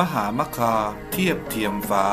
มหามคาเทียบเทียมฟ้า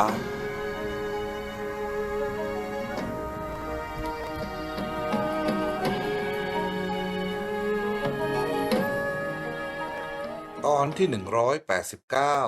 ตอนที่หนึ่งร้อยแปดสิบเก้า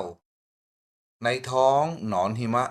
ในท้องหนอนหิมะ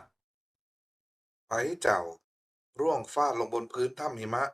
ไผ่เจ้า ร่วงฟาดลงบนพื้นถ้ำหิมะ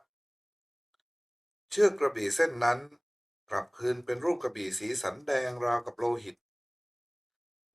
เชือกกระบี่เส้นนั้นกลับคืนเป็นรูปกระบี่สีสันแดงราวกับโลหิต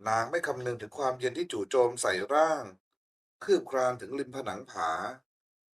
นางไม่คำนึงถึงความเย็นที่จู่โจมใส่ร่าง คืบคลานถึงริมผนังผา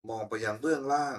มองไปยังเบื้องล่าง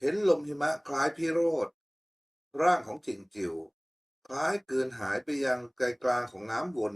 เห็นลมหิมะคล้ายพิโรธ ร่างของจิงจิวคล้ายเกินหายไปยังไกลกลางของน้ำวน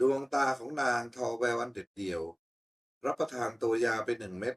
ดวงตาของนางทอแววอันเด็ดเดี่ยว รับประทานตัวยาไปหนึ่งเม็ด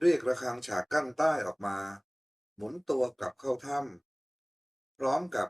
เรียกระฆังฉากกั้นใต้ออกมา หมุนตัวกลับเข้าถ้ำพร้อมกับ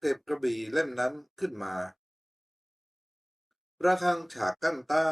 เก็บกระบี่เล่มนั้นขึ้นมา ระฆังฉากกั้นใต้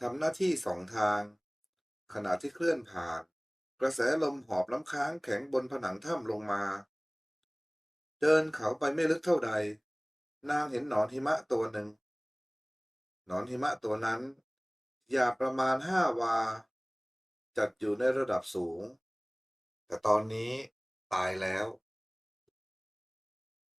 ทำหน้าที่สองทาง ขณะที่เคลื่อนผ่าน กระแสลมหอบน้ำค้างแข็งบนผนังถ้ำลงมา เดินเขาไปไม่ลึกเท่าใด นางเห็นหนอนหิมะตัวหนึ่ง หนอนหิมะตัวนั้นยาวประมาณห้าวา จัดอยู่ในระดับสูง แต่ตอนนี้ตายแล้ว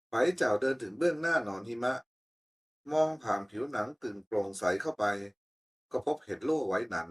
ไฝเจ้าเดินถึงเบื้องหน้าหนอนหิมะ มองผ่านผิวหนังกึ่งโปร่งใสเข้าไป ก็พบเห็ดโล่ไว้หนัน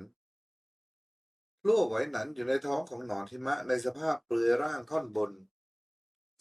โล่ไว้หนันอยู่ในท้องของหนอนหิมะในสภาพเปลือยร่างท่อนบน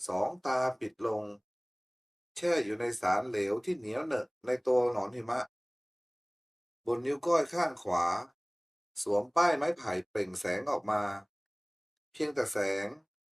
สองตาปิดลง แช่อยู่ในสารเหลวที่เหนียวเหนอะในตัวหนอนหิมะ บนนิ้วก้อยข้างขวา สวมป้ายไม้ไผ่เปล่งแสงออกมา เพียงแต่แสง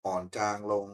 อ่อนจางลง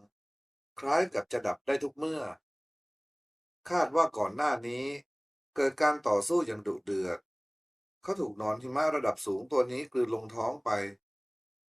คล้ายกับจะดับได้ทุกเมื่อ คาดว่าก่อนหน้านี้ เกิดการต่อสู้อย่างดุเดือด เขาถูกนอนหิมะระดับสูงตัวนี้กลืนลงท้องไป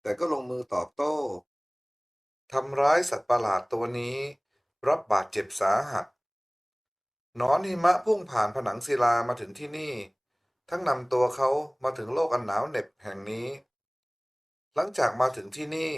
แต่ก็ลงมือตอบโต้ทำร้ายสัตว์ประหลาดตัวนี้ รับบาดเจ็บสาหัสนอนหิมะพุ่งผ่านผนังศิลามาถึงที่นี่ ทั้งนำตัวเขามาถึงโลกอันหนาวเหน็บแห่งนี้ หลังจากมาถึงที่นี่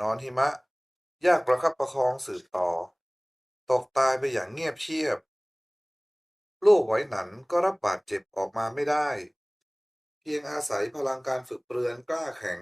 นอนหิมะ ยากประคับประคองสืบต่อ ตกตายไปอย่างเงียบเชียบ ลูกไหวหนันก็รับบาดเจ็บออกมาไม่ได้ เพียงอาศัยพลังการฝึกเปลือนกล้าแข็ง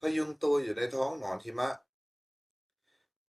พยุงตัวอยู่ในท้องหนอนหิมะ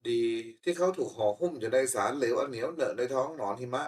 ดีที่เขาถูกห่อหุ้มอยู่ในสารเหลวอันเหนียวเหนอะในท้องหนอนหิมะ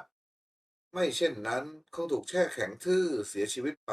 ไม่เช่นนั้นคงถูกแช่แข็งทื่อเสียชีวิตไป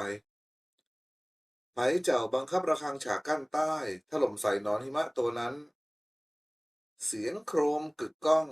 ไผเจ้าบังคับระฆังฉากกั้นใต้ถล่มใส่หนอนหิมะตัวนั้น เสียงโครมกึกก้อง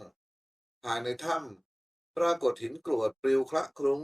ภายในถ้ำปรากฏหินกรวดปลิวคละคลุ้ง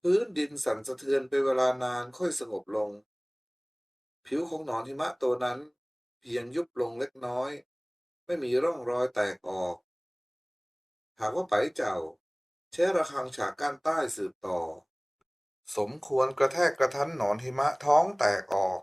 พื้นดินสั่นสะเทือนเป็นเวลานานค่อยสงบลง ผิวของหนอนหิมะตัวนั้น เพียงยุบลงเล็กน้อย ไม่มีร่องรอยแตกออก หากว่าไปเจ้าใช้ระฆังฉากกั้นใต้สืบต่อ สมควรกระแทกกระทันหนอนหิมะท้องแตกออก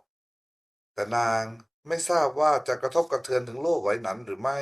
แต่นางไม่ทราบว่าจะกระทบกระเทือนถึงโลกไหวหนันหรือไม่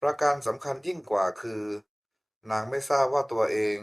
ประการสำคัญยิ่งกว่าคือ นางไม่ทราบว่าตัวเอง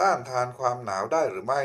ต้านทานความหนาวได้หรือไม่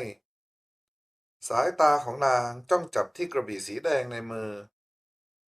สายตาของนางจ้องจับที่กระบี่สีแดงในมือ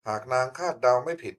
หากนางคาดเดาไม่ผิด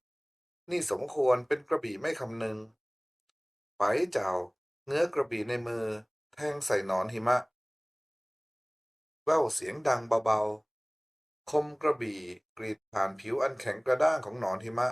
นี่สมควรเป็นกระบี่ไม่คำนึงไปเจ้าเงื้อกระบี่ในมือ แทงใส่หนอนหิมะ แว่วเสียงดังเบาๆ คมกระบี่กรีดผ่านผิวอันแข็งกระด้างของหนอนหิมะ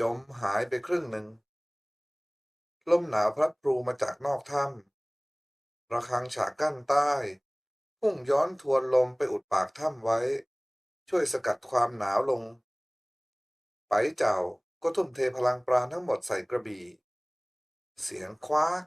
จมหายไปครึ่งหนึ่ง ลมหนาวพัดพลูมาจากนอกถ้ำระฆังฉากกั้นใต้พุ่งย้อนทวนลมไปอุดปากถ้ำไว้ ช่วยสกัดความหนาวลง ไปเจ้าก็ทุ่มเทพลังปราณทั้งหมดใส่กระบี่ เสียงคว้าก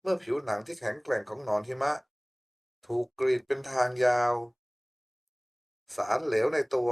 เมื่อผิวหนังที่แข็งแกร่งของนอนหิมะ ถูกกรีดเป็นทางยาว สารเหลวในตัว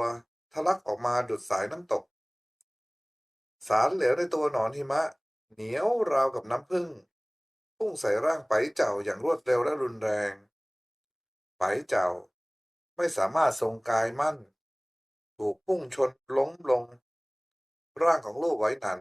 ทะลักออกมาดุดสายน้ำตก สารเหลวในตัวหนอนหิมะ เหนียวราวกับน้ำผึ้งพุ่งใส่ร่างไปเจ้าอย่างรวดเร็วและรุนแรง ไปเจ้าไม่สามารถทรงกายมั่น ถูกพุ่งชนล้มลง ร่างของลูกไว้หนัน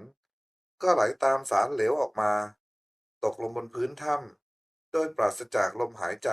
ก็ไหลตามสารเหลวออกมา ตกลงบนพื้นถ้ำโดยปราศจากลมหายใจ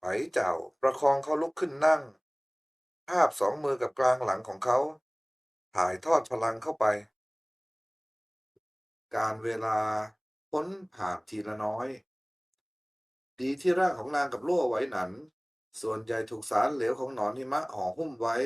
ไปเจ้าประคองเขาลุกขึ้นนั่ง ภาพสองมือกับกลางหลังของเขา ถ่ายทอดพลังเข้าไป การเวลาพ้นผ่านทีละน้อย ดีที่ร่างของนางกับลั่วไหวหนัน ส่วนใหญ่ถูกสารเหลวของหนอนหิมะห่อหุ้มไว้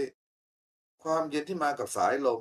ความเย็นที่มากับสายลม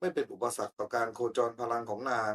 ไม่เป็นอุปสรรคต่อการโคจรพลังของนาง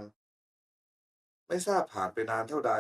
ไม่ทราบผ่านไปนานเท่าใด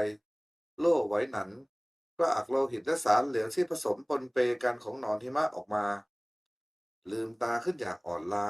โล่ไหวหนันก็อักโลหิตและสารเหลวที่ผสมปนเปกันของหนอนหิมะออกมา ลืมตาขึ้นอย่างอ่อนล้า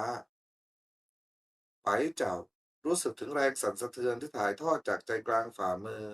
ไปเจ้ารู้สึกถึงแรงสั่นสะเทือนที่ถ่ายทอดจากใจกลางฝ่ามือ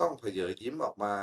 ต้องเผยยิ้มออกมา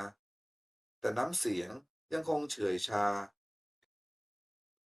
แต่น้ำเสียงยังคงเฉื่อยชา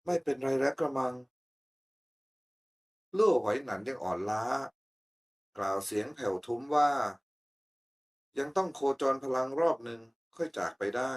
ไม่เป็นไรแล้วกระมังลู่ไหวหนันยังอ่อนล้า กล่าวเสียงแผ่วทุ้มว่า ยังต้องโคจรพลังรอบหนึ่งค่อยจากไปได้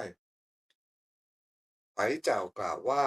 ไปเจ้ากล่าวว่า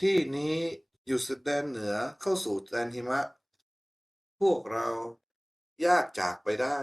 ที่นี้ อยู่สุดแดนเหนือเข้าสู่แดนหิมะ พวกเรายากจากไปได้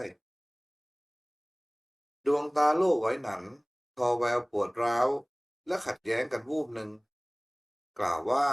ดวงตาโล่ไว้หนัน ทอแววปวดร้าว และขัดแย้งกันวูบหนึ่ง กล่าวว่า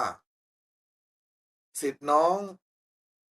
สิทธิน้อง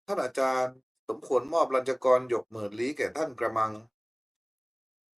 ท่านอาจารย์สมควรมอบรัญจกรหยกหมื่นลี้แก่ท่านกระมัง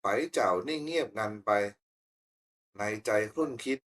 ไปเจ้านิ่งเงียบงันไป ในใจครุ่นคิด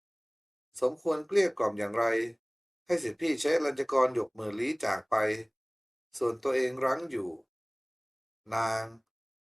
สมควรเกลี้ยกล่อมอย่างไร ให้สิทธิพี่ใช้รัญจกรหยกมื่นลี้จากไป ส่วนตัวเองรั้งอยู่ นาง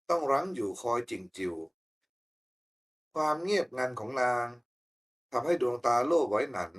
ต้องรั้งอยู่คอยจิงจิว ความเงียบงันของนางทำให้ดวงตาโล่ไว้หนัน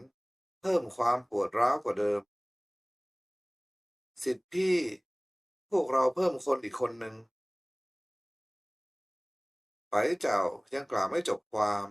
เพิ่มความปวดร้าวกว่าเดิม สิทธิพี่ พวกเราเพิ่มคนอีกคนหนึ่งไปเจ้ายังกล่าวไม่จบความ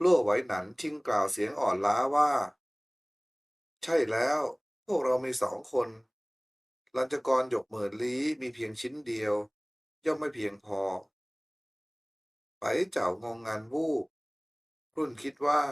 โล่ไว้หนันทิ้งกล่าวเสียงอ่อนล้าว่า ช่แล้ว พวกเรามีสองคน ลัญจกรหยกเหมินลี้มีเพียงชิ้นเดียว ย่อมไม่เพียงพอ ไปเจ้างงงานวูบรุ่นคิดว่า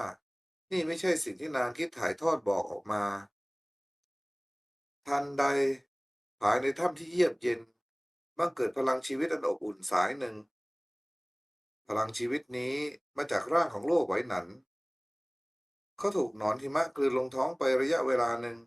นี่ไม่ใช่สิ่งที่นางคิดถ่ายทอดบอกออกมา ทันใด ภายในถ้ำที่เยียบเย็นบังเกิดพลังชีวิตอันอบอุ่นสายหนึ่ง พลังชีวิตนี้มาจากร่างของโลกไหวหนัน เขาถูกหนอนหิมะกลืนลงท้องไประยะเวลาหนึ่ง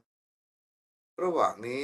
ระหว่างนี้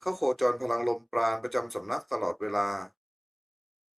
เขาโคจรพลังลมปราณประจำสำนักตลอดเวลา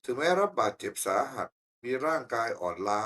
ถึงแม้รับบาดเจ็บสาหัสมีร่างกายอ่อนล้า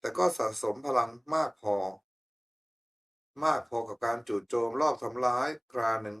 แต่ก็สะสมพลังมากพอ มากพอกับการจู่โจมรอบทำร้ายคราหนึ่ง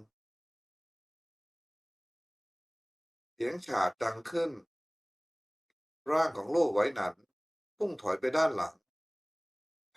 เสียงฉาดดังขึ้น ร่างของโลกไว้หนันพุ่งถอยไปด้านหลัง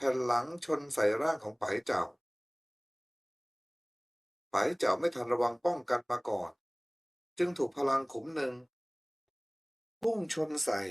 แผ่นหลังชนใส่ร่างของไปเจ้าไปเจ้าไม่ทันระวังป้องกันมาก่อน จึงถูกพลังขุมหนึ่งพุ่งชนใส่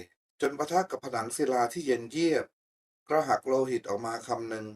จนปะทะกับผนังศิลาที่เย็นเยียบ กระหักโลหิตออกมาคำหนึ่ง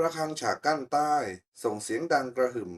ระฆังฉากกั้นใต้ส่งเสียงดังกระหึ่ม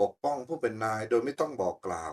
ปกป้องผู้เป็นนายโดยไม่ต้องบอกกล่าว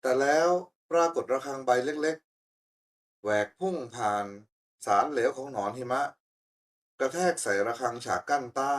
แต่แล้วปรากฏระฆังใบเล็กๆแหวกพุ่งผ่าน สารเหลวของหนอนหิมะ กระแทกใส่ระฆังฉากกั้นใต้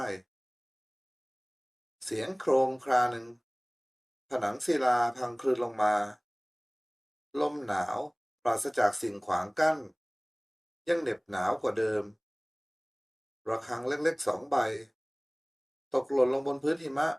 เสียงโครงคราหนึ่ง ผนังศิลาพังคลืนลงมา ลมหนาวปราศจากสิ่งขวางกั้น ยังเหน็บหนาวกว่าเดิม ระฆังเล็กๆสองใบ ตกหล่นลงบนพื้นหิมะ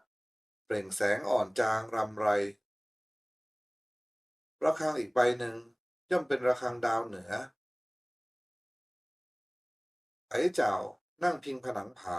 เปล่งแสงอ่อนจางรำไร ระฆังอีกใบหนึ่งย่อมเป็นระฆังดาวเหนือ ไอ้เจ้านั่งพิงผนังผา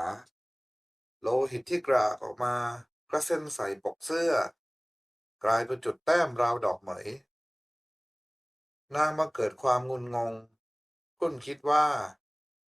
โลหิตที่กรากออกมากระเซ็นใส่ปกเสื้อ กลายเป็นจุดแต้มราวดอกเหมย นางมาเกิดความงุนงง คุ้นคิดว่า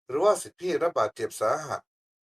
หรือว่าสิทธิพี่รับบาดเจ็บสาหัส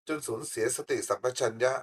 จนสูญเสียสติสัมปชัญญะ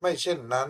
ไม่เช่นนั้น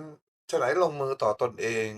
ฉะไหนลงมือต่อตนเอง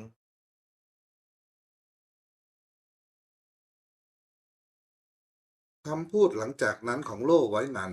คำพูดหลังจากนั้นของโล่ไว้หนัน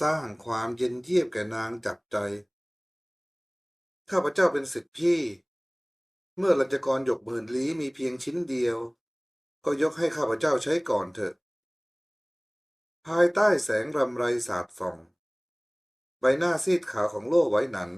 สร้างความเย็นเยียบแก่นางจับใจ ข้าพเจ้าเป็นสิทธิพี่ เมื่อรัจกรหยกหมื่นลี้มีเพียงชิ้นเดียว ก็ยกให้ข้าพเจ้าใช้ก่อนเถอะ ภายใต้แสงรำไรสาดส่อง ใบหน้าซีดขาวของโล่ไว้หนัน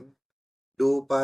ดูไป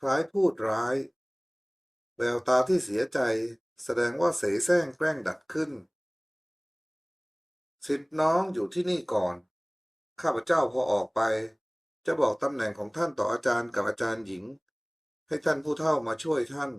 คล้ายพูดร้าย แววตาที่เสียใจแสดงว่าเสแสร้งแกล้งดัดขึ้น สิทธิ์น้องอยู่ที่นี่ก่อน ข้าพเจ้าพอออกไป จะบอกตำแหน่งของท่านต่ออาจารย์กับอาจารย์หญิง ให้ท่านผู้เฒ่ามาช่วยท่าน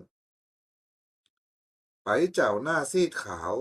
ไปเจ้าหน้าซีดขาว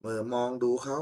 เมื่อมองดูเขา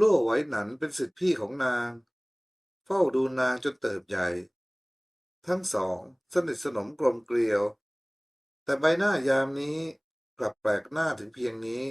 ลั่วไว้หนันเป็นสิทธิพี่ของนาง เฝ้าดูนางจนเติบใหญ่ ทั้งสองสนิทสนมกลมเกลียว แต่ใบหน้ายามนี้กลับแปลกหน้าถึงเพียงนี้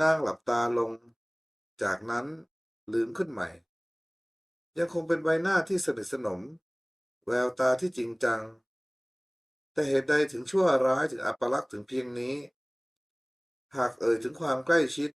นางหลับตาลง จากนั้นลืมขึ้นใหม่ ยังคงเป็นใบหน้าที่สนิทสนม แววตาที่จริงจัง แต่เหตุใดถึงชั่วร้ายถึงอัปลักษณ์ถึงเพียงนี้ หากเอ่ยถึงความใกล้ชิด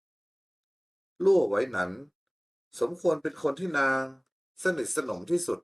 ลั่วไว้หนัน สมควรเป็นคนที่นาง สนิทสนมที่สุด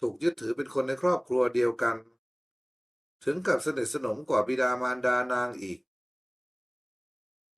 ถูกยึดถือเป็นคนในครอบครัวเดียวกัน ถึงกับสนิทสนมกว่าบิดามารดานางอีก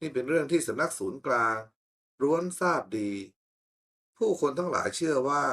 นี่เป็นเรื่องที่สำนักศูนย์กลางร้วนทราบดี ผู้คนทั้งหลายเชื่อว่า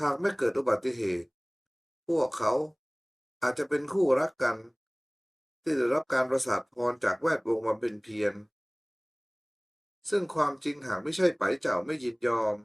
หากไม่เกิดอุบัติเหตุ พวกเขาอาจจะเป็นคู่รักกัน ที่ได้รับการประสาทพรจากแวดวงบำเพ็ญเพียรซึ่งความจริงหากไม่ใช่ไปเจ้าไม่ยินยอม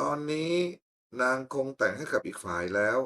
ตอนนี้นางคงแต่งให้กับอีกฝ่ายแล้ว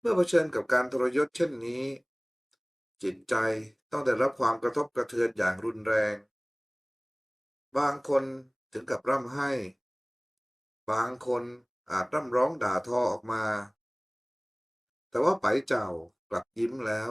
เมื่อเผชิญกับการทรยศเช่นนี้ จิตใจ ต้องได้รับความกระทบกระเทือนอย่างรุนแรง บางคนถึงกับร่ำไห้ บางคนอาจร่ำร้องด่าทอออกมา แต่ว่าไปเจ้ากลับยิ้มแล้ว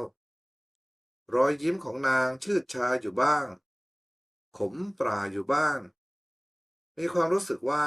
รอยยิ้มของนางชืดชาอยู่บ้าง ขมปราอยู่บ้าง มีความรู้สึกว่า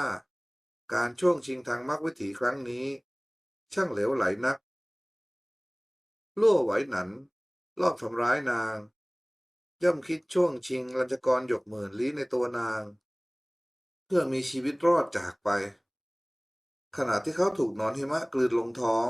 การช่วงชิงทางมรรควิถีครั้งนี้ ช่างเหลวไหลนัก ลั่วไหวหนัน รอบทำร้ายนาง ย่อมคิดช่วงชิงรัญจกรหยกหมื่นลี้ในตัวนาง เพื่อมีชีวิตรอดจากไป ขณะที่เขาถูกนอนหิมะกลืนลงท้อง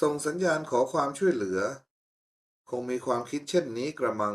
ส่งสัญญาณขอความช่วยเหลือ คงมีความคิดเช่นนี้กระมัง